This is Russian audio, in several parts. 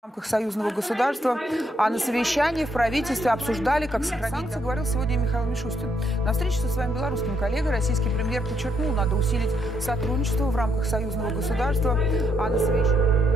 в рамках союзного государства, а на совещании в правительстве обсуждали, как сохранить санкции, говорил сегодня Михаил Мишустин. На встрече со своим белорусским коллегой российский премьер подчеркнул, надо усилить сотрудничество в рамках союзного государства, а на совещании...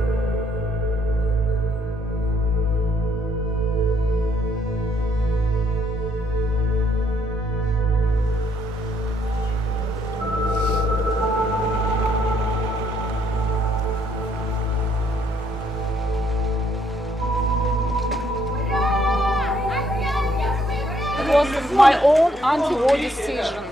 was my own anti-war decision.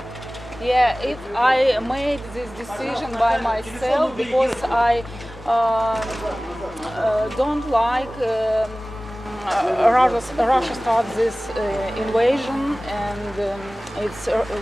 Yeah, if I made this decision by myself because I uh, uh, don't like um, Russia, Russia started this uh, invasion and um, it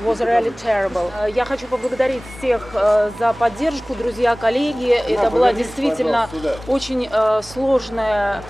was really terrible. Я хочу поблагодарить всех за поддержку, друзья, коллеги. Это была действительно очень сложная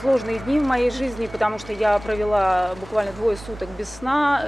сложные дни в моей жизни, потому что я провела буквально двое суток без сна,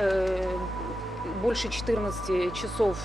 больше 14 часов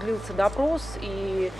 длился допрос, и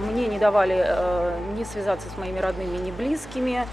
мне не давали ни связаться с моими родными, ни близкими,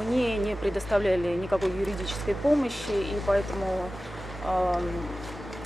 мне не предоставляли никакой юридической помощи, и поэтому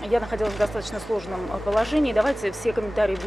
я находилась в достаточно сложном положении. Давайте все комментарии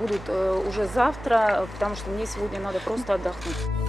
будут уже завтра, потому что мне сегодня надо просто отдохнуть.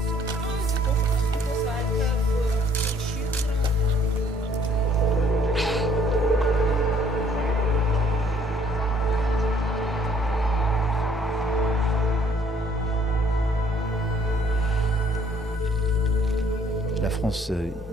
La France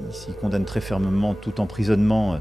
ici condamne très fermement tout emprisonnement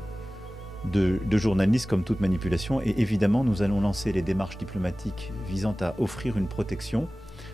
de, de, journalistes comme toute manipulation et évidemment nous allons lancer les démarches diplomatiques visant à offrir une protection,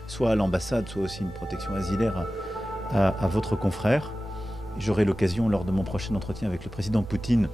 soit à l'ambassade, soit aussi une protection asilaire à, votre confrère. J'aurai l'occasion lors de mon prochain entretien avec le président Poutine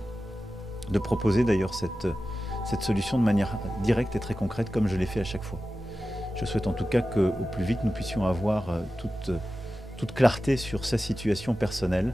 de proposer d'ailleurs cette, cette solution de manière directe et très concrète comme je l'ai fait à chaque fois. Je souhaite en tout cas qu'au plus vite nous puissions avoir toute toute clarté sur sa situation personnelle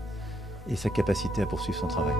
et sa capacité à poursuivre son travail.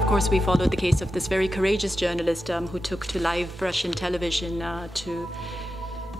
Of course, we followed the case of this very courageous journalist um, who took to live Russian television uh, to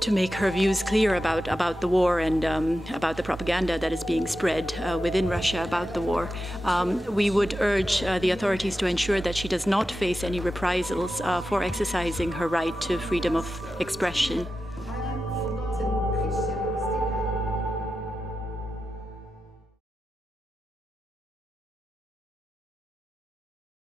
to make her views clear about, about the war and um, about the propaganda that is being spread uh, within Russia about the war. Um, we would urge uh, the authorities to ensure that she does not face any reprisals uh, for exercising her right to freedom of expression.